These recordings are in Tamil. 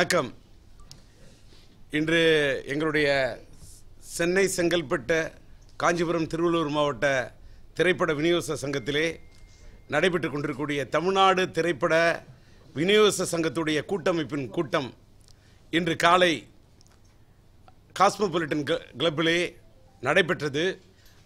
வணக்கம். இன்று எங்களுடைய சென்னை செங்கல்பட்டு காஞ்சிபுரம் திருவள்ளூர் மாவட்ட திரைப்பட விநியோக சங்கத்திலே நடைபெற்று கொண்டிருக்கக்கூடிய தமிழ்நாடு திரைப்பட விநியோக சங்கத்துடைய கூட்டமைப்பின் கூட்டம் இன்று காலை காஸ்மோபாலிட்டன் கிளப்பிலே நடைபெற்றது.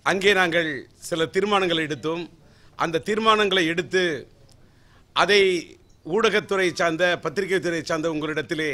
அங்கே நாங்கள் சில தீர்மானங்களை எடுத்தோம். அந்த தீர்மானங்களை எடுத்து அதை ஊடகத்துறை சார்ந்த பத்திரிகை துறை சார்ந்த உங்களிடத்திலே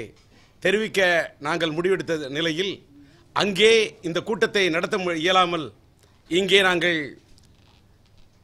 தெரிவிக்க நாங்கள் முடிவெடுத்த நிலையில் அங்கே இந்த கூட்டத்தை நடத்த மு- இயலாமல் இங்கே நாங்கள்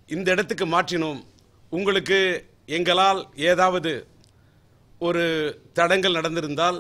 இந்த இடத்துக்கு மாற்றினோம். உங்களுக்கு எங்களால் ஏதாவது ஒரு தடங்கள் நடந்திருந்தால்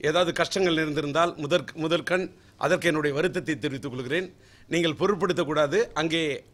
ஏதாவது கஷ்டங்கள் இருந்திருந்தால் முதற் முதற்கண் அதற்கு என்னுடைய வருத்தத்தை தெரிவித்துக் கொள்கிறேன். நீங்கள் பொருட்படுத்தக்கூடாது அங்கே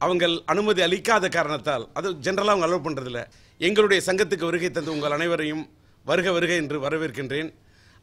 அவங்கள் அனுமதி அளிக்காத காரணத்தால் அது ஜென்ரலாக அவங்க அலோவ் பண்ணுறதில்ல எங்களுடைய சங்கத்துக்கு வருகை தந்த உங்கள் அனைவரையும் வருக வருக என்று வரவேற்கின்றேன்.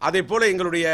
அதே போல் எங்களுடைய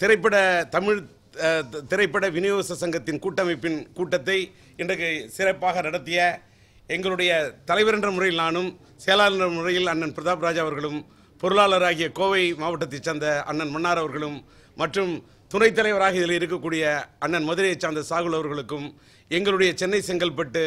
திரைப்பட தமிழ் திரைப்பட விநியோக சங்கத்தின் கூட்டமைப்பின் கூட்டத்தை இன்றைக்கு சிறப்பாக நடத்திய எங்களுடைய தலைவர் என்ற முறையில் நானும் செயலாளர் என்ற முறையில் அண்ணன் பிரதாப் ராஜா அவர்களும் பொருளாளராகிய கோவை மாவட்டத்தைச் சேர்ந்த அண்ணன் மன்னார் அவர்களும் மற்றும் துணைத் தலைவராக இதில் இருக்கக்கூடிய அண்ணன் மதுரையைச் சார்ந்த சாகுல் அவர்களுக்கும் எங்களுடைய சென்னை செங்கல்பட்டு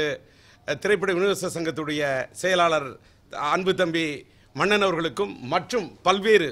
திரைப்பட விநியோக சங்கத்துடைய செயலாளர் அன்பு தம்பி மன்னன் அவர்களுக்கும் மற்றும் பல்வேறு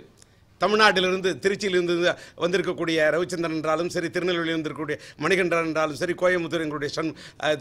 தமிழ்நாட்டிலிருந்து திருச்சியிலிருந்து வந்திருக்கக்கூடிய ரவிச்சந்திரன் என்றாலும் சரி திருநெல்வேலியில் இருந்திருக்கக்கூடிய மணிகண்டன் என்றாலும் சரி கோயம்புத்தூர் எங்களுடைய சண்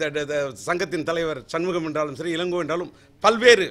த- சங்கத்தின் தலைவர் சண்முகம் என்றாலும் சரி இளங்கோ என்றாலும் பல்வேறு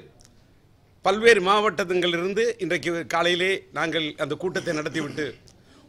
பல்வேறு மாவட்டங்களிலிருந்து இன்றைக்கு காலையிலே நாங்கள் அந்த கூட்டத்தை நடத்திவிட்டு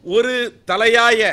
ஒரு தலையாய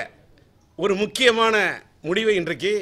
ஒரு முக்கியமான முடிவை இன்றைக்கு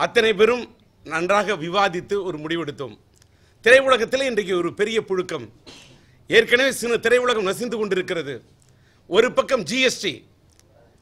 அத்தனை பேரும் நன்றாக விவாதித்து ஒரு முடிவெடுத்தோம். திரையுலகத்தில் இன்றைக்கு ஒரு பெரிய புழுக்கம். ஏற்கனவே சின்ன திரையுலகம் நசிந்து கொண்டிருக்கிறது. ஒரு பக்கம் ஜிஎஸ்டி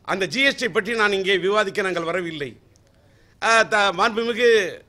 அந்த ஜிஎஸ்டி பற்றி நான் இங்கே விவாதிக்க நாங்கள் வரவில்லை. த- மாண்புமிகு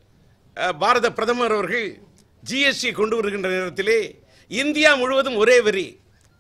பாரத பிரதமர் அவர்கள் ஜிஎஸ்டி கொண்டு வருகின்ற நேரத்திலே இந்தியா முழுவதும் ஒரே வரி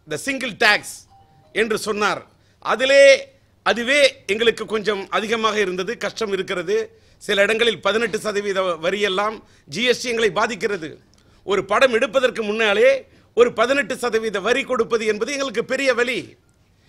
த சிங்கிள் டேக்ஸ் என்று சொன்னார். அதிலே அதுவே எங்களுக்கு கொஞ்சம் அதிகமாக இருந்தது கஷ்டம் இருக்கிறது. சில இடங்களில் பதினெட்டு சதவீத வரியெல்லாம் ஜிஎஸ்டி எங்களை பாதிக்கிறது. ஒரு படம் எடுப்பதற்கு முன்னாலே ஒரு பதினெட்டு சதவீத வரி கொடுப்பது என்பது எங்களுக்கு பெரிய வழி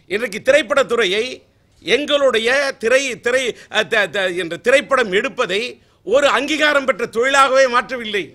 இன்றைக்கு திரைப்படத்துறையை எங்களுடைய திரை திரை த- த- என்ற திரைப்படம் எடுப்பதை ஒரு அங்கீகாரம் பெற்ற தொழிலாகவே மாற்றவில்லை.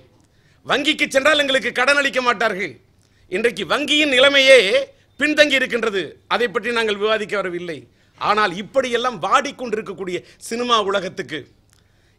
வங்கிக்கு சென்றால் எங்களுக்கு கடன் அளிக்க மாட்டார்கள். இன்றைக்கு வங்கியின் நிலைமையே பின்தங்கி இருக்கின்றது. அதை பற்றி நாங்கள் விவாதிக்க வரவில்லை. ஆனால் இப்படியெல்லாம் வாடிக்கொண்டிருக்கக்கூடிய சினிமா உலகத்துக்கு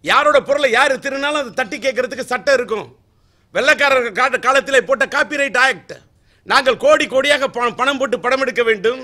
யாரோட பொருளை யார் திருநாளும் அதை தட்டி கேட்கறதுக்கு சட்டம் இருக்கும். வெள்ளக்காரர்கள் காலத்தில் போட்ட காப்பிரைட் ஆக்ட் நாங்கள் கோடி கோடியாக பணம் போட்டு படம் எடுக்க வேண்டும்.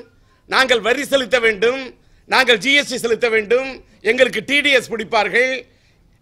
நாங்கள் வரி செலுத்த வேண்டும். நாங்கள் ஜிஎஸ்டி செலுத்த வேண்டும். எங்களுக்கு டிடிஎஸ் பிடிப்பார்கள்.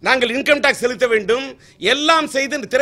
நாங்கள் இன்கம் டாக்ஸ் செலுத்த வேண்டும். எல்லாம் செய்து இந்த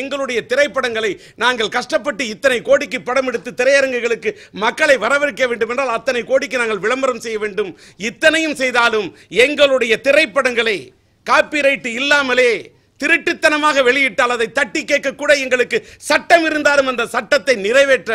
எங்களுடைய திரைப்படங்களை நாங்கள் கஷ்டப்பட்டு இத்தனை கோடிக்கு படம் எடுத்து திரையரங்குகளுக்கு மக்களை வரவேற்க வேண்டும் என்றால் அத்தனை கோடிக்கு நாங்கள் விளம்பரம் செய்ய வேண்டும். இத்தனையும் செய்தாலும் எங்களுடைய திரைப்படங்களை காப்பிரைட் இல்லாமலே திருட்டுத்தனமாக வெளியிட்டால் அதை தட்டி கேட்க கூட எங்களுக்கு சட்டம் இருந்தாலும் அந்த சட்டத்தை நிறைவேற்ற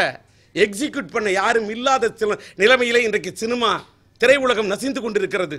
எக்ஸிக்யூட் பண்ண யாரும் இல்லாத சில நிலைமையிலே இன்றைக்கு சினிமா திரையுலகம் நசிந்து கொண்டிருக்கிறது.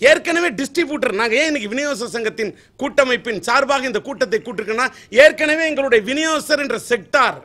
ஏற்கனவே டிஸ்ட்ரிபியூட்டர் நாங்கள் ஏன் இன்னைக்கு விநியோக சங்கத்தின் கூட்டமைப்பின் சார்பாக இந்த கூட்டத்தை கூட்டிருக்கோன்னா ஏற்கனவே எங்களுடைய விநியோகஸ்தர் என்ற செக்டார்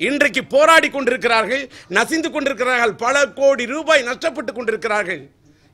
இன்றைக்கு போராடி கொண்டிருக்கிறார்கள் நசிந்து கொண்டிருக்கிறார்கள் பல கோடி ரூபாய் நஷ்டப்பட்டு கொண்டிருக்கிறார்கள்.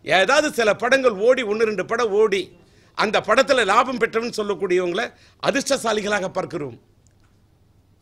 ஏதாவது சில படங்கள் ஓடி ஒன்று ரெண்டு படம் ஓடி அந்த படத்தில் லாபம் பெற்றவன் சொல்லக்கூடியவங்களை அதிர்ஷ்டசாலிகளாக பார்க்கிறோம்.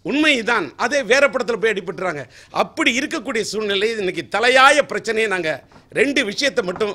உண்மைதான். அதே வேற படத்தில் போய் அடிபட்டுறாங்க. அப்படி இருக்கக்கூடிய சூழ்நிலை இன்னைக்கு தலையாய பிரச்சனையை நாங்கள் ரெண்டு விஷயத்தை மட்டும்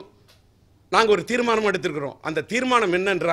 நாங்கள் ஒரு தீர்மானம் எடுத்திருக்கிறோம். அந்த தீர்மானம் என்னன்ற?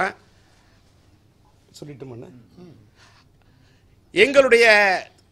சொல்லிட்டு எங்களுடைய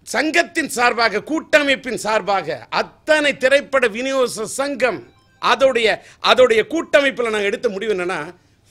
சங்கத்தின் சார்பாக கூட்டமைப்பின் சார்பாக அத்தனை திரைப்பட விநியோக சங்கம் அதோடைய அதோடைய கூட்டமைப்பில் நாங்கள் எடுத்த முடிவு என்னன்னா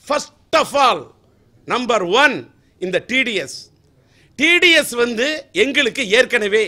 first of all number one இந்த டிடிஎஸ் டிடிஎஸ் வந்து எங்களுக்கு ஏற்கனவே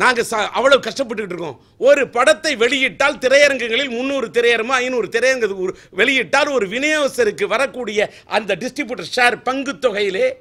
நாங்கள் ச அவ்வளவு கஷ்டப்பட்டுக்கிட்டு இருக்கோம். ஒரு படத்தை வெளியிட்டால் திரையரங்குகளில் முந்நூறு திரையரங்கோ ஐநூறு திரையரங்கு ஒரு- வெளியிட்டால் ஒரு விநியோகஸ்தருக்கு வரக்கூடிய அந்த டிஸ்ட்ரிபியூட்டர் ஷேர் பங்கு தொகையிலே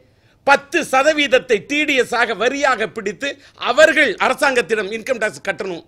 பத்து சதவீதத்தை டிடிஎஸாக வரியாக பிடித்து அவர்கள் அரசாங்கத்திடம் இன்கம் டேக்ஸ் கட்டணும்.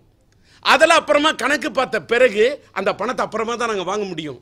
அதெல்லாம் அப்புறமா கணக்கு பார்த்த பிறகு அந்த பணத்தை அப்புறமா தான் நாங்கள் வாங்க முடியும்.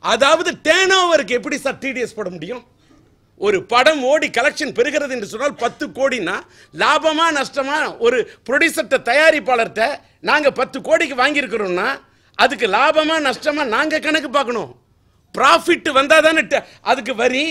அதாவது டேர்ன் ஓவருக்கு எப்படி சார் டிடிஎஸ் போட முடியும்? ஒரு படம் ஓடி கலெக்ஷன் பெறுகிறது என்று சொன்னால் பத்து கோடினா லாபமா நஷ்டமா? ஒரு ப்ரொடியூசர்கிட்ட தயாரிப்பாளர்கிட்ட நாங்கள் பத்து கோடிக்கு வாங்கியிருக்கிறோம்னா அதுக்கு லாபமா நஷ்டமா நாங்கள் கணக்கு பார்க்கணும். ப்ராஃபிட் வந்தால் தானே அதுக்கு வரி.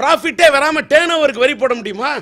ப்ராஃபிட்டே வராமல் டேர்ன் ஓவருக்கு வரி போட முடியுமா?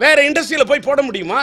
வேற இண்டஸ்ட்ரியில் போய் போட முடியுமா?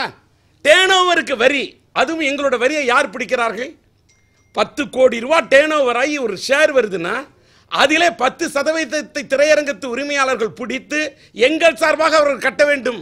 டேர்ன் ஓவருக்கு வரி. அதுவும் எங்களோட வரியை யார் பிடிக்கிறார்கள்? பத்து கோடி ரூபா டேர்ன் ஓவர் ஆகி ஒரு ஷேர் வருதுன்னா அதிலே பத்து சதவீதத்தை திரையரங்கத்து உரிமையாளர்கள் பிடித்து எங்கள் சார்பாக அவர்கள் கட்ட வேண்டும்.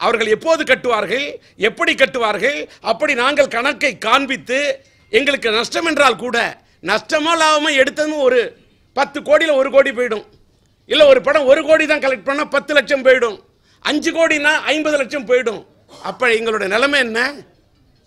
அவர்கள் எப்போது கட்டுவார்கள்? எப்படி கட்டுவார்கள்? அப்படி நாங்கள் கணக்கை காண்பித்து எங்களுக்கு நஷ்டம் என்றால் கூட நஷ்டமோ லாபமோ எடுத்ததும் ஒரு பத்து கோடியில் ஒரு கோடி போயிடும். இல்லை ஒரு படம் ஒரு கோடி தான் கலெக்ட் பண்ணால் பத்து லட்சம் போயிடும். அஞ்சு கோடினா ஐம்பது லட்சம் போயிடும். அப்போ எங்களோட நிலைமை என்ன?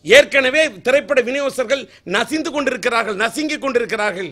ஏற்கனவே திரைப்பட விநியோகஸ்தர்கள் நசிந்து கொண்டிருக்கிறார்கள் நசுங்கி கொண்டிருக்கிறார்கள்.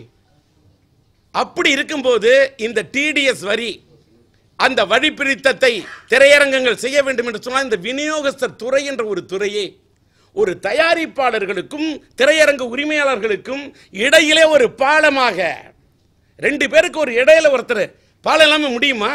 அப்படி இருக்கும்போது இந்த டிடிஎஸ் வரி அந்த வழி பிரித்தத்தை திரையரங்கங்கள் செய்ய வேண்டும் என்று சொன்னால் இந்த விநியோகஸ்தர் துறை என்ற ஒரு துறையே ஒரு தயாரிப்பாளர்களுக்கும் திரையரங்க உரிமையாளர்களுக்கும் இடையிலே ஒரு பாலமாக. ரெண்டு பேருக்கு ஒரு இடையில ஒருத்தர் பாலம் இல்லாமல் முடியுமா?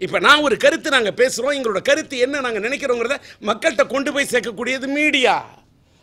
இப்போ நான் ஒரு கருத்து நாங்கள் பேசுகிறோம் எங்களோட கருத்து என்ன நாங்கள் நினைக்கிறோங்கிறத மக்கள்கிட்ட கொண்டு போய் சேர்க்கக்கூடியது மீடியா.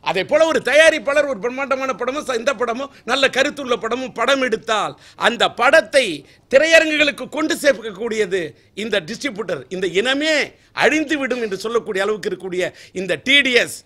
அதே போல ஒரு தயாரிப்பாளர் ஒரு பிரம்மாண்டமான படமும் இந்த படமும் நல்ல கருத்துள்ள படமும் படம் எடுத்தால் அந்த படத்தை திரையரங்குகளுக்கு கொண்டு சேர்க்கக்கூடியது இந்த டிஸ்ட்ரிபியூட்டர் இந்த இனமே அழிந்து விடும் என்று சொல்லக்கூடிய அளவுக்கு இருக்கக்கூடிய இந்த டிடிஎஸ்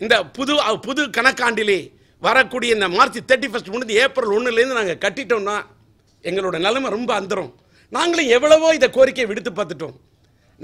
இந்த புது புது கணக்காண்டிலே வரக்கூடிய இந்த மார்ச் தேர்ட்டி ஃபஸ்ட் முடிஞ்சு ஏப்ரல் ஒன்றுலேருந்து நாங்கள் கட்டிட்டோம்னா எங்களோட நிலைமை ரொம்ப அந்தரும். நாங்களும் எவ்வளவோ இதை கோரிக்கையை விடுத்து பார்த்துட்டோம்.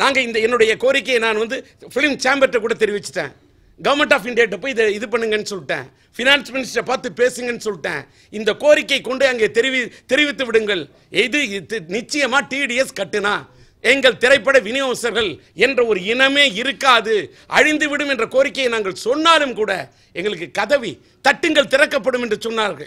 நாங்கள் இந்த என்னுடைய கோரிக்கையை நான் வந்து ஃபிலிம் சேம்பர்கிட்ட கூட தெரிவிச்சிட்டேன். கவர்மெண்ட் ஆஃப் இந்தியாட்ட போய் இதை இது பண்ணுங்கன்னு சொல்லிட்டேன். ஃபினான்ஸ் மினிஸ்டரை பார்த்து பேசுங்கன்னு சொல்லிட்டேன். இந்த கோரிக்கை கொண்டு அங்கே தெரிவி தெரிவித்து விடுங்கள். இது இது டிடிஎஸ் கட்டுனா? எங்கள் திரைப்பட விநியோகஸ்தர்கள் என்ற ஒரு இனமே இருக்காது. அழிந்து விடும் என்ற கோரிக்கையை நாங்கள் சொன்னாலும் கூட எங்களுக்கு கதவி தட்டுங்கள் திறக்கப்படும் என்று சொன்னார்கள்.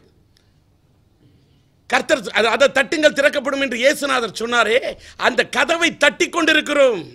கர்த்தர் அது- அதை தட்டுங்கள் திறக்கப்படும் என்று இயேசுநாதர் சொன்னாரே அந்த கதவை தட்டி கொண்டிருக்கிறோம்.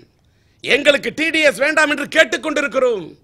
எங்களுக்கு டிடிஎஸ் வேண்டாம் என்று கேட்டுக்கொண்டிருக்கிறோம்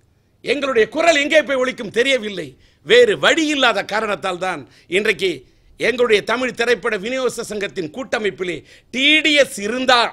எங்களுடைய குரல் எங்கே போய் ஒழிக்கும் தெரியவில்லை. வேறு வழி இல்லாத காரணத்தால் தான் இன்றைக்கு எங்களுடைய தமிழ் திரைப்பட விநியோக சங்கத்தின் கூட்டமைப்பிலே டிடிஎஸ் இருந்தால்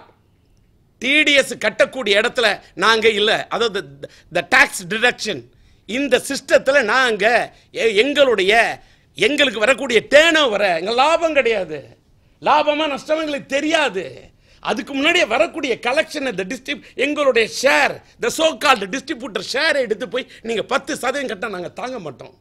டிடிஎஸ் கட்டக்கூடிய இடத்துல நாங்கள் இல்லை. அதாவது த டாக்ஸ் டிடக்ஷன் இந்த சிஸ்டத்தில் நாங்கள் எ- எங்களுடைய எங்களுக்கு வரக்கூடிய டேர்ன் ஓவரை எங்கள் லாபம் கிடையாது. லாபமாக நஷ்டம் எங்களுக்கு தெரியாது. அதுக்கு முன்னாடியே வரக்கூடிய கலெக்ஷன் இந்த டிஸ்ட்ரிப் எங்களுடைய share the so called distributor ஷேரை எடுத்து போய் நீங்கள் பத்து சதவீதம் கட்டால் நாங்கள் தாங்க மாட்டோம்.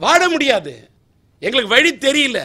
வாட முடியாது. எங்களுக்கு வழி தெரியல.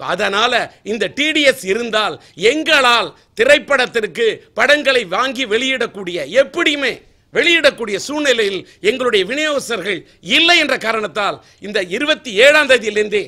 அதனால் இந்த டிடிஎஸ் இருந்தால் எங்களால் திரைப்படத்திற்கு படங்களை வாங்கி வெளியிடக்கூடிய எப்படியுமே வெளியிடக்கூடிய சூழ்நிலையில் எங்களுடைய விநியோகஸ்தர்கள் இல்லை என்ற காரணத்தால் இந்த இருபத்தி ஏழாம் தேதியிலிருந்தே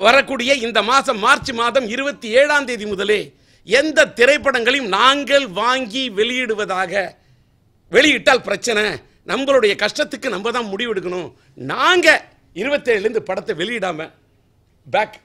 வரக்கூடிய இந்த மாதம் மார்ச் மாதம் இருபத்தி ஏழாம் தேதி முதலே எந்த திரைப்படங்களையும் நாங்கள் வாங்கி வெளியிடுவதாக வெளியிட்டால் பிரச்சனை. நம்மளுடைய கஷ்டத்துக்கு நம்ம தான் முடிவெடுக்கணும் நாங்கள் இருபத்தேழுலேருந்து படத்தை வெளியிடாம பேக்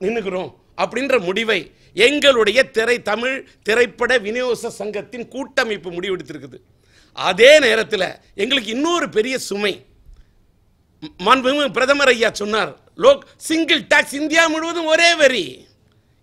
நின்றுக்கிறோம் அப்படின்ற முடிவை எங்களுடைய திரை தமிழ் திரைப்பட விநியோக சங்கத்தின் கூட்டமைப்பு முடிவெடுத்திருக்குது. அதே நேரத்தில் எங்களுக்கு இன்னொரு பெரிய சுமை. மாண்புமிகு பிரதமர் ஐயா சொன்னார் லோக் சிங்கிள் டாக்ஸ் இந்தியா முழுவதும் ஒரே வரி.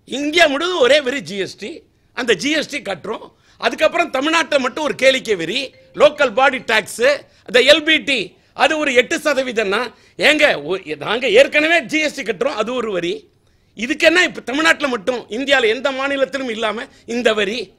இந்தியா முழுவதும் ஒரே வரி ஜிஎஸ்டி அந்த ஜிஎஸ்டி கட்டுறோம். அதுக்கப்புறம் தமிழ்நாட்டில் மட்டும் ஒரு கேளிக்கை வரி லோக்கல் பாடி டேக்ஸு அந்த எல்பிடி அது ஒரு எட்டு சதவீதம்னா ஏங்க ஒ- ஏற்கனவே ஜிஎஸ்டி கட்டுறோம் அது ஒரு வரி இதுக்கு என்ன இப்போ தமிழ்நாட்டில் மட்டும் இந்தியாவில் எந்த மாநிலத்திலும் இல்லாமல் இந்த வரி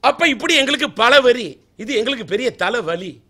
அப்போ இப்படி எங்களுக்கு பல வரி இது எங்களுக்கு பெரிய தலைவலி.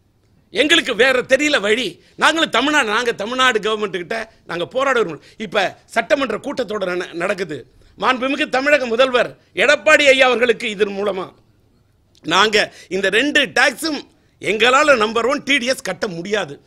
எங்களுக்கு வேற தெரியல வழி. நாங்களும் தமிழ்நாடு நாங்கள் தமிழ்நாடு கவர்மெண்ட்டுக்கிட்ட நாங்கள் போராட இப்போ சட்டமன்ற கூட்டத்தொடர் நடக்குது. மாண்புமிகு தமிழக முதல்வர் எடப்பாடி ஐயா அவர்களுக்கு இதன் மூலமா. நாங்க இந்த ரெண்டு டாக்ஸும் எங்களால் நம்பர் ஒன் டிடிஎஸ் கட்ட முடியாது.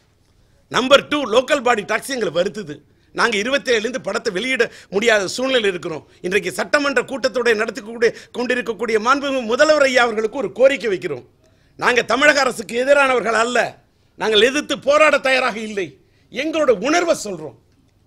Number two local body tax எங்களை வருத்துது. நாங்கள் இருபத்தேழுலேருந்து படத்தை வெளியிட முடியாத சூழ்நிலை இருக்கிறோம். இன்றைக்கு சட்டமன்ற கூட்டத்தோடைய நடத்தக்கூடிய கொண்டிருக்கக்கூடிய மாண்புமிகு முதல்வர் ஐயா அவர்களுக்கு ஒரு கோரிக்கை வைக்கிறோம். நாங்கள் தமிழக அரசுக்கு எதிரானவர்கள் அல்ல. நாங்கள் எதிர்த்து போராட தயாராக இல்லை. எங்களோட உணர்வை சொல்கிறோம்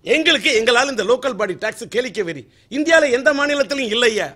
எங்களுக்கு எங்களால் இந்த லோக்கல் பாடி டாக்ஸ் கேளிக்க வரி இந்தியாவில் எந்த மாநிலத்திலும் இல்லையா.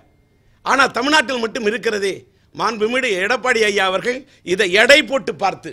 ஆனால் தமிழ்நாட்டில் மட்டும் இருக்கிறதே. மாண்புமிகு எடப்பாடி ஐயா அவர்கள் இதை எடை போட்டு பார்த்து.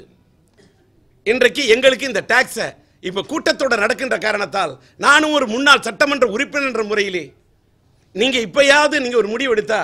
இன்றைக்கு எங்களுக்கு இந்த டாக்ஸை இப்போ கூட்டத்தோடு நடக்கின்ற காரணத்தால் நானும் ஒரு முன்னாள் சட்டமன்ற உறுப்பினர் என்ற முறையிலே. நீங்கள் இப்பயாவது நீங்கள் ஒரு முடிவு எடுத்தா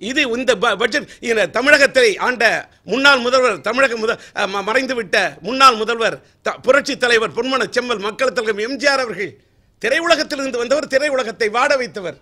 இது இந்த ப- பட்ஜெட் இந்த தமிழகத்தை ஆண்ட முன்னாள் முதல்வர் தமிழக முத மறைந்துவிட்ட முன்னாள் முதல்வர் த- புரட்சி தலைவர் பொன்மன செம்மல் மக்கள் தலைவர் எம்ஜிஆர் அவர்கள் திரையுலகத்திலிருந்து வந்தவர் திரையுலகத்தை வாட வைத்தவர்.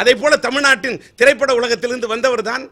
அதே போல தமிழ்நாட்டின் திரைப்பட உலகத்திலிருந்து வந்தவர் தான்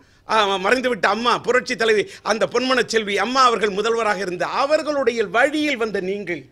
மறைந்துவிட்ட அம்மா புரட்சி தலைவி அந்த பொன்மன செல்வி அம்மா அவர்கள் முதல்வராக இருந்த அவர்களுடைய வழியில் வந்த நீங்கள்.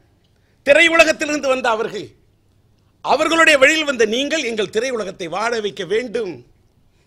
திரையுலகத்திலிருந்து வந்த அவர்கள். அவர்களுடைய வழியில் வந்த நீங்கள் எங்கள் திரையுலகத்தை வாட வைக்க வேண்டும்.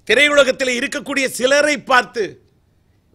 திரையுலகத்தில் இருக்கக்கூடிய சிலரை பார்த்து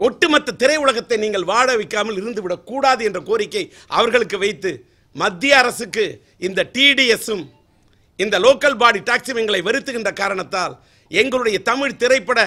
ஒட்டுமொத்த திரையுலகத்தை நீங்கள் வாட வைக்காமல் இருந்துவிடக் கூடாது என்ற கோரிக்கை அவர்களுக்கு வைத்து மத்திய அரசுக்கு இந்த டிடிஎஸும் இந்த லோக்கல் பாடி டாக்ஸும் எங்களை வெறுத்துகின்ற காரணத்தால் எங்களுடைய தமிழ் திரைப்பட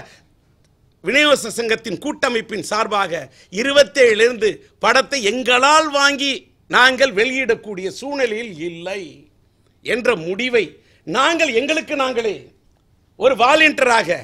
விநியோக சங்கத்தின் கூட்டமைப்பின் சார்பாக இருபத்தேழிலிருந்து படத்தை எங்களால் வாங்கி நாங்கள் வெளியிடக்கூடிய சூழ்நிலையில் இல்லை என்ற முடிவை நாங்கள் எங்களுக்கு நாங்களே ஒரு வாலண்டியராக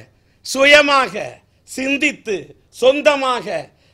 சுயமாக சிந்தித்து சொந்தமாக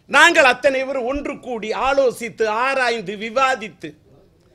நாங்கள் அத்தனை பேர் ஒன்று கூடி ஆலோசித்து ஆராய்ந்து விவாதித்து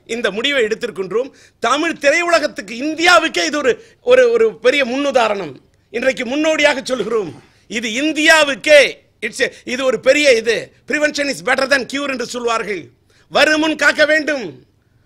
இந்த முடிவை எடுத்திருக்கின்றோம். தமிழ் திரையுலகத்துக்கு இந்தியாவுக்கே இது ஒரு ஒரு ஒரு பெரிய முன்னுதாரணம். இன்றைக்கு முன்னோடியாக சொல்கிறோம். இது இந்தியாவுக்கே இட்ஸ் இது ஒரு பெரிய இது. Prevention is better than cure என்று சொல்வார்கள். வருமுன் காக்க வேண்டும்.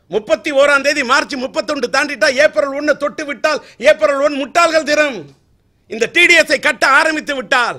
முப்பத்தி ஓராம் தேதி மார்ச் முப்பத்தொன்று தாண்டிட்டா ஏப்ரல் ஒன்று தொட்டு விட்டால் ஏப்ரல் ஒன் முட்டாள்கள் தினம். இந்த டிடிஎஸ்ஐ கட்ட ஆரம்பித்து விட்டால்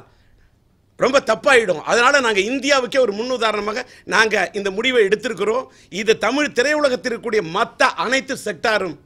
ரொம்ப தப்பாயிடும். அதனால் நாங்கள் இந்தியாவுக்கே ஒரு முன்னுதாரணமாக நாங்கள் இந்த முடிவை எடுத்திருக்கிறோம். இது தமிழ் திரையுலகத்தில் இருக்கக்கூடிய மற்ற அனைத்து செக்டாரும்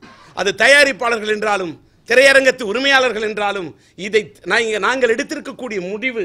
அது தயாரிப்பாளர்கள் என்றாலும் திரையரங்கத்து உரிமையாளர்கள் என்றாலும் இதை நாங்கள் நாங்கள் எடுத்திருக்கக்கூடிய முடிவு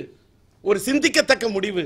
ஒரு சிந்திக்கத்தக்க முடிவு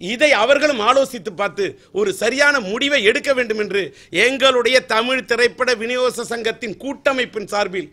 இதை அவர்களும் ஆலோசித்து பார்த்து ஒரு சரியான முடிவை எடுக்க வேண்டும் என்று எங்களுடைய தமிழ் திரைப்பட விநியோக சங்கத்தின் கூட்டமைப்பின் சார்பில்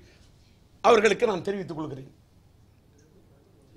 அவர்களுக்கு நான் தெரிவித்துக் கொள்கிறேன்.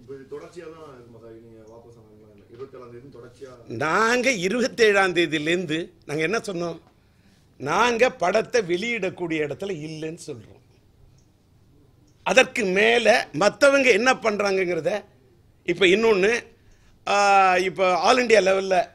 தொடர்ச்சியாக இது தொடர்ச்சியா தான் இருக்குமா சார் நீங்க வாபஸ் ஆனாங்களா இல்லை இருபத்தேழாம் தேதி தொடர்ச்சியா நாங்கள் இருபத்தேழாம் தேதியிலேருந்து நாங்கள் என்ன சொன்னோம்? நாங்கள் படத்தை வெளியிடக்கூடிய இடத்துல இல்லைன்னு சொல்கிறோம் அதற்கு மேலே மற்றவங்க என்ன பண்ணுறாங்கங்கிறத இப்போ இன்னொன்று இப்போ ஆல் இண்டியா லெவலில்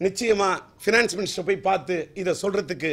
நிச்சயமாக ஃபினான்ஸ் மினிஸ்டர் போய் பார்த்து இதை சொல்கிறதுக்கு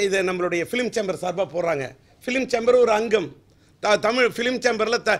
இதை நம்மளுடைய ஃபிலிம் சேம்பர் சார்பாக போடுறாங்க ஃபிலிம் சேம்பர் ஒரு அங்கம். தமிழ் ஃபிலிம் சேம்பரில் த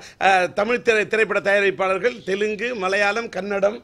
தமிழ் திரை திரைப்பட தயாரிப்பாளர்கள் தெலுங்கு மலையாளம் கன்னடம்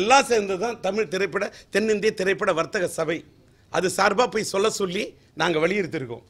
எல்லாம் சேர்ந்து தான் தமிழ் திரைப்பட தென்னிந்திய திரைப்பட வர்த்தக சபை. அது சார்பாக போய் சொல்ல சொல்லி நாங்கள் வலியுறுத்தியிருக்கோம்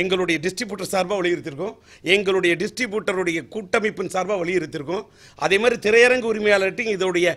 எங்களுடைய டிஸ்ட்ரிபியூட்டர் சார்பாக வலியுறுத்திருக்கோம். எங்களுடைய டிஸ்ட்ரிபியூட்டருடைய கூட்டமைப்பின் சார்பாக வலியுறுத்திருக்கோம். அதே மாதிரி திரையரங்கு உரிமையாளர்கிட்டையும் இதோடைய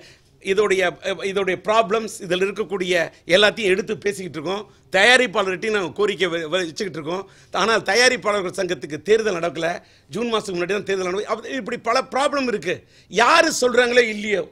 இதோடைய இதோடைய ப்ராப்ளம்ஸ் இதில் இருக்கக்கூடிய எல்லாத்தையும் எடுத்து பேசிக்கிட்டு இருக்கோம். தயாரிப்பாளர்கிட்டையும் நாங்கள் கோரிக்கை வ- வ- வச்சுக்கிட்டு இருக்கோம். ஆனால் தயாரிப்பாளர்கள் சங்கத்துக்கு தேர்தல் நடக்கலை. ஜூன் மாதத்துக்கு முன்னாடி தான் தேர்தல் நடக்கும். இப்படி பல ப்ராப்ளம் இருக்குது யார் சொல்கிறாங்களோ இல்லையோ.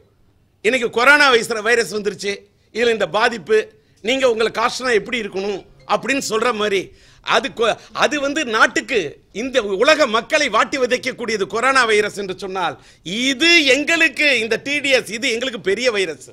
இன்றைக்கி கொரோனா வைஸ் வைரஸ் வந்துருச்சு. இதில் இந்த பாதிப்பு நீங்கள் உங்களை காஸ்ட்னா எப்படி இருக்கணும் அப்படின்னு சொல்கிற மாதிரி அது கொ- அது வந்து நாட்டுக்கு இந்த உலக மக்களை வாட்டி விதைக்கக்கூடியது கொரோனா வைரஸ் என்று சொன்னால் இது எங்களுக்கு இந்த டிடிஎஸ் இது எங்களுக்கு பெரிய வைரஸ்.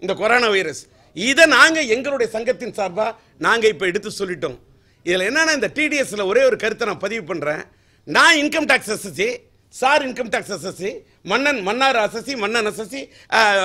இந்த கொரோனா வைரஸ். இதை நாங்கள் எங்களுடைய சங்கத்தின் சார்பாக நாங்கள் இப்போ எடுத்து சொல்லிட்டோம். இதில் என்னென்னா இந்த டிடிஎஸ்ல ஒரே ஒரு கருத்தை நான் பதிவு பண்ணுறேன் நான் income tax SSC sir income tax SSC மன்னன் மன்னார் அசசி மன்னன் அசசி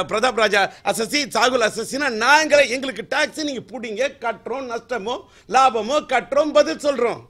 பிரதாப் ராஜா அசசி சாகுல் அசசினா நாங்களே எங்களுக்கு டாக்ஸ் நீங்கள் பிடிங்க கட்டுறோம் நஷ்டமோ லாபமோ கட்டுறோம் பதில் சொல்கிறோம்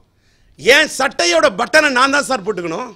என் சட்டையோட பட்டனை நான் தான் சார் போட்டுக்கணும்.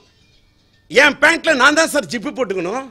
என் பேண்ட்ல நான் தான் சார் ஜிப்பு போட்டுக்கணும்.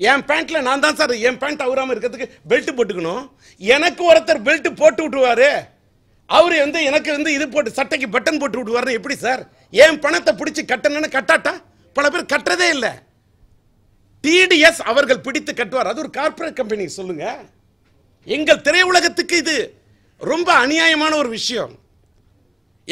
என் பேண்ட்ல நான் தான் சார் என் பேண்ட் அவுறாம இருக்கிறதுக்கு பெல்ட் போட்டுக்கணும். எனக்கு ஒருத்தர் பெல்ட் போட்டு விட்டுவாரு அவரு வந்து எனக்கு வந்து இது போட்டு சட்டைக்கு பட்டன் போட்டு விட்டுவாருன்னு எப்படி சார்? என் பணத்தை பிடிச்சி கட்டணும்னு கட்டாட்டா? பல பேர் கட்டுறதே இல்லை. டிடிஎஸ் அவர்கள் பிடித்து கட்டுவார். அது ஒரு கார்ப்பரேட் கம்பெனி சொல்லுங்க. எங்கள் திரையுலகத்துக்கு இது ரொம்ப அநியாயமான ஒரு விஷயம்.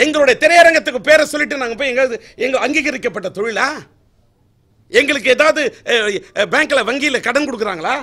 எங்களுடைய திரையரங்கத்துக்கு பேரை சொல்லிட்டு நாங்கள் போய் எங்காவது எங்க அங்கீகரிக்கப்பட்ட தொழிலா? எங்களுக்கு ஏதாவது பேங்க்ல வங்கியில் கடன் கொடுக்குறாங்களா?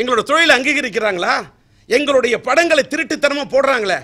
எங்களோட தொழிலை அங்கீகரிக்கிறாங்களா? எங்களுடைய படங்களை திருட்டுத்தனமாக போடுறாங்களே.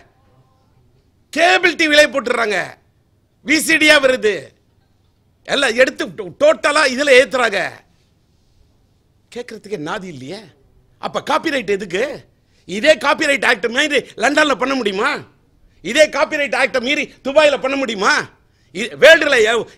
கேபிள் டிவிலே போட்டுடுறாங்க. விசிடியாக வருது. எல்லாம் எடுத்து டோட்டலாக இதில் ஏற்றுறாங்க கேட்குறதுக்கே நாதி இல்லையே? அப்போ காப்பிரைட் எதுக்கு? இதே காப்பிரைட் ஆக்ட் மீறி லண்டனில் பண்ண முடியுமா? இதே காப்பிரைட் ஆக்டை மீறி துபாயில் பண்ண முடியுமா? வேர்ல்டுல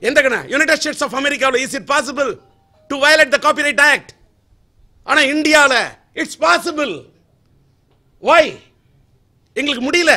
எந்த கண்ணா யுனைடெட் ஸ்டேட்ஸ் ஆஃப் அமெரிக்காவில் is it possible to violate the copyright act ஆனால் இந்தியாவில் இட்ஸ் பாசிபிள் வை எங்களுக்கு முடியல.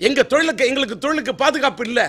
எங்கள் தொழிலுக்கு எங்களுக்கு தொழிலுக்கு பாதுகாப்பு இல்லை.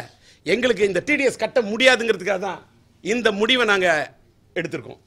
எங்களுக்கு இந்த டிடிஎஸ் கட்ட முடியாதுங்கிறதுக்காக தான் இந்த முடிவை நாங்க எடுத்திருக்கோம்.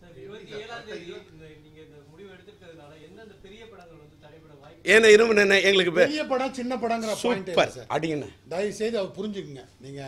சார் இருபத்தி ஏழாம் தேதி இந்த நீங்க இந்த முடிவு எடுத்திருக்கிறதுனால எந்தெந்த பெரிய படங்கள் வந்து தடைபட வாய்ப்பு ஏன்னா இரும்பு என்ன எங்களுக்கு பெரிய படம் சின்ன படங்கிற பாயிண்ட் சூப்பர். அடிங்கண்ணே தயவு செய்து அவர் புரிஞ்சுக்குங்க. நீங்க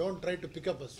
don't try to pick up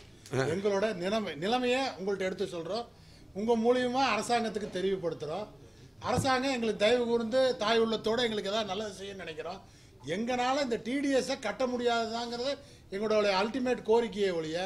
எங்களோட நிலைமை நிலைமையை உங்கள்ட்ட எடுத்து சொல்றோம். உங்க மூலியமா அரசாங்கத்துக்கு தெரிவுபடுத்துறோம். அரசாங்கம் எங்களுக்கு தயவு கூர்ந்து தாய் உள்ளத்தோட எங்களுக்கு ஏதாவது நல்லது செய்ய நினைக்கிறோம். எங்கனால இந்த டிடிஎஸை கட்ட முடியாதுதாங்கிறது எங்களோட அல்டிமேட் கோரிக்கையை ஒழிய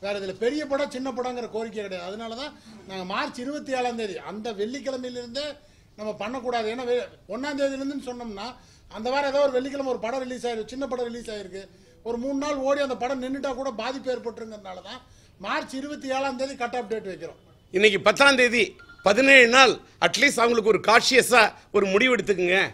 வேற இதில் பெரிய படம் சின்ன படங்கிற கோரிக்கை கிடையாது. அதனால தான் நாங்கள் மார்ச் இருபத்தி ஏழாம் தேதி அந்த வெள்ளிக்கிழமையிலிருந்தே நம்ம பண்ணக்கூடாது. ஏன்னா வெ- தேதியிலேருந்துன்னு சொன்னோம்னா அந்த வாரம் ஏதோ ஒரு வெள்ளிக்கிழமை ஒரு படம் ரிலீஸ் ஆயிருக்கு சின்ன படம் ரிலீஸ் ஆயிருக்கு. ஒரு மூணு நாள் ஓடி அந்த படம் நின்றுட்டா கூட பாதிப்பு ஏற்பட்டுருங்கிறதுனால தான் மார்ச் இருபத்தி ஏழாம் தேதி கட் ஆஃப் டேட் வைக்கிறோம். இன்னைக்கு பத்தாம் தேதி பதினேழு நாள் அட்லீஸ்ட் அவங்களுக்கு ஒரு காஷியஸா ஒரு முடிவு எடுத்துக்குங்க.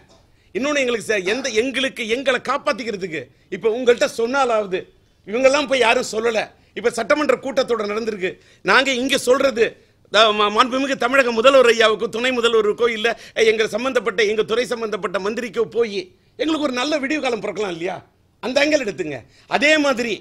இன்னொன்று எங்களுக்கு சார் எந்த எங்களுக்கு எங்களை காப்பாற்றிக்கிறதுக்கு இப்போ உங்கள்கிட்ட சொன்னாலாவது இவங்கெல்லாம் போய் யாரும் சொல்லலை. இப்போ சட்டமன்ற கூட்டத்தொடர் நடந்திருக்கு. நாங்கள் இங்கே சொல்கிறது த- மாண்புமிகு தமிழக முதல்வர் ஐயாவுக்கோ துணை முதல்வருக்கோ இல்லை எங்கள் சம்மந்தப்பட்ட எங்கள் துறை சம்மந்தப்பட்ட மந்திரிக்கோ போய் எங்களுக்கு ஒரு நல்ல விடிவு காலம் பிறக்கலாம் இல்லையா? அந்த ஆங்கிள் எடுத்துங்க. அதே மாதிரி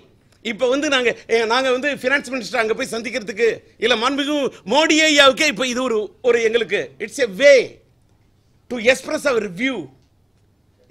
இப்போ வந்து நாங்கள் நாங்கள் வந்து ஃபினான்ஸ் மினிஸ்டர் அங்கே போய் சந்திக்கிறதுக்கு இல்லை மாண்புமிகு மோடி ஐயாவுக்கே இப்போ இது ஒரு ஒரு எங்களுக்கு it's a way to express our view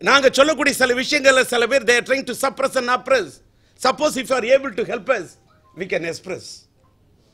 நாங்கள் சொல்லக்கூடிய சில விஷயங்களில் சில பேர் they're trying to suppress and oppress suppose if are able to help us we can express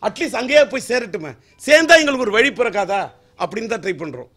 at least அங்கேயே போய் சேரட்டுமே. சேர்ந்தா எங்களுக்கு ஒரு வழி பிறக்காதா? அப்படின்னு தான் ட்ரை பண்ணுறோம்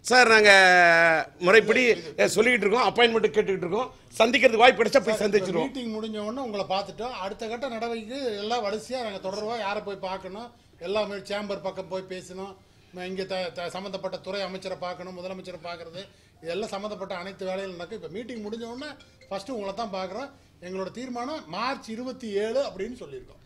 சார் நாங்கள் முறைப்படி சொல்லிக்கிட்டு இருக்கோம் அப்பாயின்மெண்ட் கேட்டுக்கிட்டு இருக்கோம். சந்திக்கிறதுக்கு வாய்ப்பு கிடைச்சா போய் சந்திச்சிருவோம். மீட்டிங் முடிஞ்ச உடனே உங்களை பார்த்துட்டோம். அடுத்த கட்ட நடவடிக்கை எல்லாம் வரிசையாக நாங்கள் தொடர்வோம். யாரை போய் பார்க்கணும்? எல்லாமே சேம்பர் பக்கம் போய் பேசணும். இங்கே த- சம்மந்தப்பட்ட துறை அமைச்சரை பார்க்கணும் முதலமைச்சரை பார்க்கறது. இதெல்லாம் சம்மந்தப்பட்ட அனைத்து வேலைகள் நடக்கும் இப்போ மீட்டிங் முடிஞ்ச உடனே ஃபஸ்ட்டு உங்களை தான் பார்க்குறோம் எங்களோட தீர்மானம் மார்ச் இருபத்தி ஏழு அப்படின்னு சொல்லியிருக்கோம்.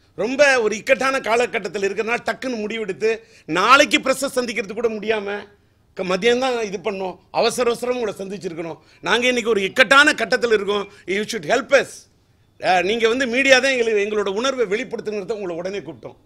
ரொம்ப ஒரு இக்கட்டான காலகட்டத்தில் இருக்கிறனால டக்குன்னு முடிவெடுத்து நாளைக்கு ப்ரெஸ்ஸை சந்திக்கிறது கூட முடியாமல் க- மதியம் தான் இது பண்ணோம். அவசர அவசரம் உங்களை சந்திச்சிருக்கணும். நாங்கள் இன்றைக்கி ஒரு இக்கட்டான கட்டத்தில் இருக்கோம். யூ ஷுட் ஹெல்ப் அஸ் நீங்கள் வந்து மீடியா தான் எங்களுக்கு எங்களோட உணர்வை வெளிப்படுத்துங்கிறத உங்களை உடனே கூப்பிட்டோம்.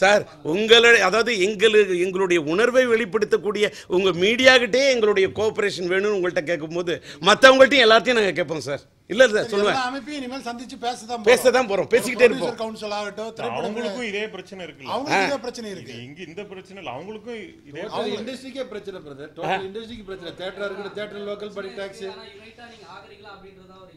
சார் உங்களுடைய அதாவது எங்களுக்கு எங்களுடைய உணர்வை வெளிப்படுத்தக்கூடிய உங்கள் மீடியாகிட்டே எங்களுடைய கோஆபரேஷன் வேணும்னு உங்கள்கிட்ட கேட்கும்போது மற்றவங்கள்ட்டையும் எல்லாத்தையும் நாங்கள் கேட்போம் சார். இல்லை சார் சொல்லுவேன் அமைப்பையும் இனிமேல் சந்திச்சு பேசதான் பேசதான் போறோம். பேசிக்கிட்டே இருப்போம். கவுன்சில் ஆகட்டும் அவங்களுக்கும் இதே பிரச்சனை இருக்குல்ல. அவங்களுக்கு இதே பிரச்சனை இருக்கு. இங்க இந்த பிரச்சனை இல்ல அவங்களுக்கும் இதே டோட்டல் இண்டஸ்ட்ரிக்கே பிரச்சனை பிரதர் டோட்டல் இண்டஸ்ட்ரிக்கு பிரச்சனை. தேட்டரா இருக்கட்டும் தேட்டர் லோக்கல் படி டாக்ஸ் யுனைட்டா நீங்க ஆகுறீங்களா அப்படின்றது ஒரு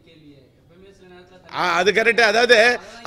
கேள்வி எப்பவுமே சில நேரத்துல ஆ, அது கரெக்டு அதாவது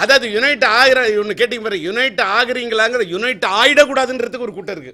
அதாவது யுனைட் ஆகிற ஒன்று கேட்டிங்க பாரு யுனைட் ஆகிறீங்களாங்கிற யுனைட் ஆகிடக்கூடாதுன்றதுக்கு ஒரு கூட்டம் இருக்கு.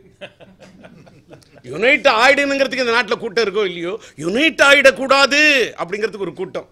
யுனைட் ஆயிடணுங்கிறதுக்கு இந்த நாட்டில் கூட்டம் இருக்கோ இல்லையோ யுனைட் ஆகிடக்கூடாது அப்படிங்கிறதுக்கு ஒரு கூட்டம்.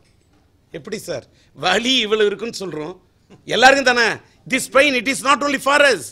எப்படி சார்? வலி இவ்வளவு இருக்குன்னு சொல்றோம். எல்லாருக்கும் தானே? This pain it is not only for us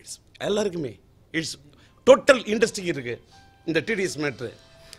it's எல்லாருக்குமே. இட்ஸ் டோட்டல் இண்டஸ்ட்ரி இருக்கு. இந்த டிடிஎஸ் மேட்ரு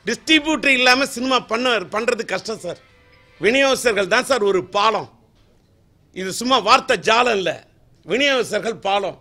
டிஸ்ட்ரிபியூட்டர் இல்லாமல் சினிமா பண்ண பண்ணுறது கஷ்டம் சார். விநியோகஸ்தர்கள் தான் சார் ஒரு பாலம். இது சும்மா வார்த்தை ஜாலம் இல்லை. விநியோகஸ்தர்கள் பாலம்.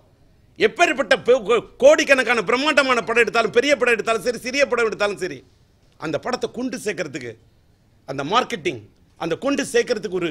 எப்பேற்பட்ட கோ- கோடிக்கணக்கான பிரம்மாண்டமான படம் எடுத்தாலும் பெரிய படம் எடுத்தாலும் சரி சிறிய படம் எடுத்தாலும் சரி அந்த படத்தை கொண்டு சேர்க்கறதுக்கு அந்த மார்க்கெட்டிங் அந்த கொண்டு சேர்க்கறதுக்கு ஒரு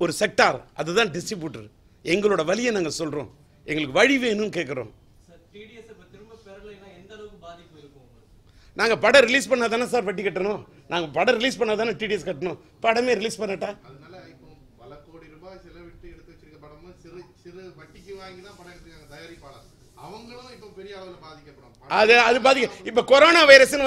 ஒரு செக்டார் அதுதான் டிஸ்ட்ரிபியூட்டர் எங்களோட வழியை நாங்கள் சொல்கிறோம் எங்களுக்கு வழி வேணும்னு கேட்குறோம் சார் டிடிஎஸ் இப்ப திரும்ப பெறலைன்னா எந்த அளவுக்கு பாதிப்பு இருக்கும் உங்களுக்கு நாங்கள் படம் ரிலீஸ் பண்ணால் தானே சார் வட்டி கட்டணும்? நாங்கள் படம் ரிலீஸ் பண்ணால் தானே டிடிஎஸ் கட்டணும்? படமே ரிலீஸ் பண்ணட்டா? அதனால இப்போ பல கோடி ரூபாய் செலவிட்டு எடுத்து வச்சிருக்க படமும் சிறு சிறு வட்டிக்கு வாங்கி தான் படம் எடுத்துருக்காங்க தயாரிப்பாளர். அவங்களும் இப்போ பெரிய அளவில் பாதிக்கப்படும். அது அது பாத்தீங்க இப்ப கொரோனா வைரஸ்னு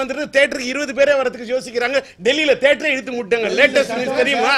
வந்துட்டு தேட்டருக்கு இருபது பேரே வரதுக்கு யோசிக்கிறாங்க. டெல்லியில தேட்டரை இழுத்து மூட்டாங்க. லேட்டஸ்ட் நியூஸ் தெரியுமா.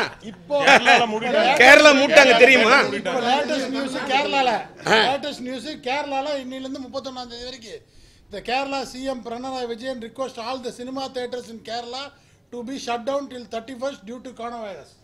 கேரளா மூட்டாங்க தெரியுமா? இப்போ லேட்டஸ்ட் நியூஸ் கேரளால. லேட்டஸ்ட் நியூஸ் கேரளால இன்னிலிருந்து முப்பத்தொன்னாம் தேதி வரைக்கும். இந்த Kerala CM Pinarayi Vijayan request all the cinema theatres in Kerala to be shut down till thirty first due to corona virus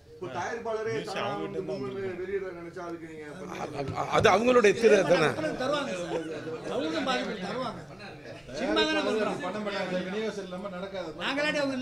அது அவங்களுடைய திரு தானே?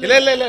இல்ல இல்ல இல்ல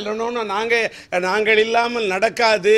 நாங்கள் இல்லாமல் நடக்காது.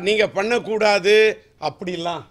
நீங்க பண்ணக்கூடாது. அப்படிலாம்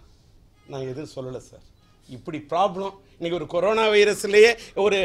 நான் எதுவும் சொல்லலை சார். இப்படி ப்ராப்ளம் இன்னைக்கு ஒரு கொரோனா வைரஸ்லேயே ஒரு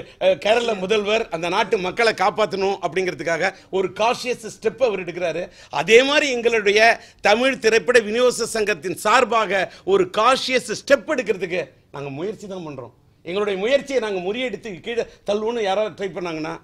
கேரள முதல்வர் அந்த நாட்டு மக்களை காப்பாற்றணும் அப்படிங்கிறதுக்காக ஒரு காஷியஸ் ஸ்டெப் அவர் எடுக்கிறாரு. அதே மாதிரி எங்களுடைய தமிழ் திரைப்பட விநியோக சங்கத்தின் சார்பாக ஒரு காஷியஸ் ஸ்டெப் எடுக்கிறதுக்கு நாங்கள் முயற்சி தான் பண்ணுறோம் எங்களுடைய முயற்சியை நாங்கள் முறியடித்து கீழே தள்ளுவோன்னு யாராவது ட்ரை பண்ணாங்கன்னா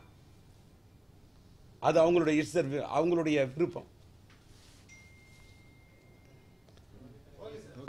அது அவங்களுடைய இட்ஸ் அவங்களுடைய விருப்பம்.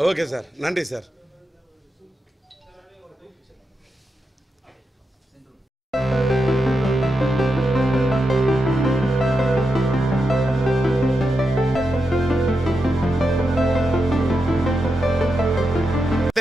ஓகே சார் நன்றி சார்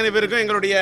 அத்தனை பேருக்கும் எங்களுடைய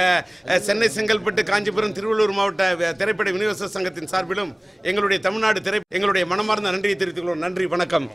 சென்னை செங்கல்பட்டு காஞ்சிபுரம் திருவள்ளூர் மாவட்ட திரைப்பட விநியோக சங்கத்தின் சார்பிலும் எங்களுடைய தமிழ்நாடு திரை எங்களுடைய மனமார்ந்த நன்றியை தெரிவித்துக் கொள்வோம் நன்றி வணக்கம்.